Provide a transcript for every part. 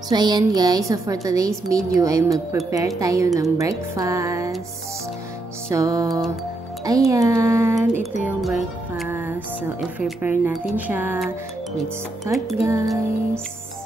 So, ayan guys. So, for today's video ay mag-prepare tayo ng breakfast. So, ayan. Ito yung breakfast. So, i-prepare natin siya. Let's start guys.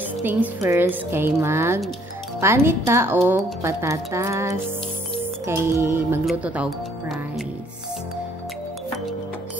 First things first, kay mag panita o patatas. Kay magluto ta og fries.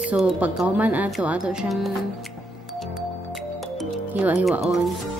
So, pagkahuman ato, ato siyang hiwa-hiwaon.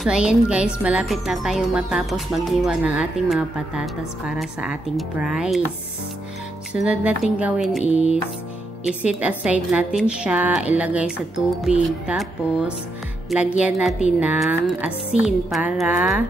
So, ayan guys, malapit na tayo matapos maghiwa ng ating mga patatas para sa ating fries. Sunod natin gawin is, isit aside natin siya, ilagay sa tubig, tapos, lagyan natin ng asin para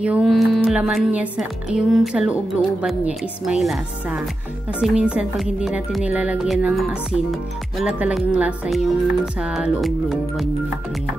yung laman niya sa yung sa loob-looban niya is may lasa. Kasi minsan pag hindi natin nilalagyan ng asin, wala talagang lasa yung sa loob-looban niya. Kaya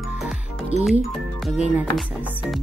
ilagay natin sa asin.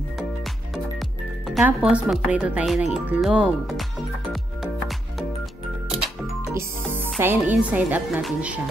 Tapos magprito tayo ng itlog. Is-sign inside up natin siya.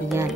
Ayan.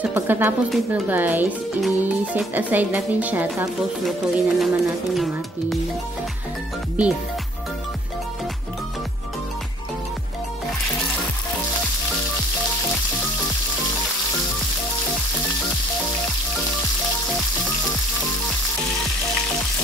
So, pagkatapos nito guys, i-set aside natin siya. Tapos, lutuin na naman natin yung ating beef.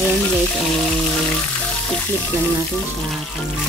Ayan guys, oh, i-clip lang natin siya. Para,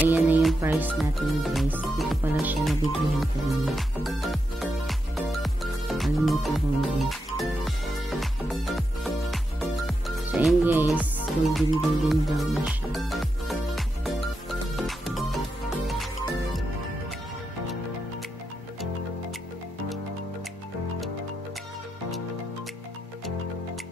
ayan na yung price natin guys. Dito pala siya nabigyan ko niya. Alimutan ko yun. So, ayan guys, golden golden brown na siya.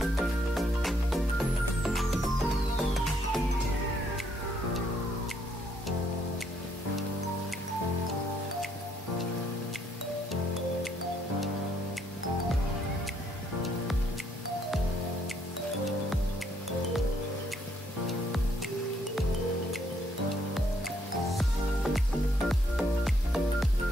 Bye.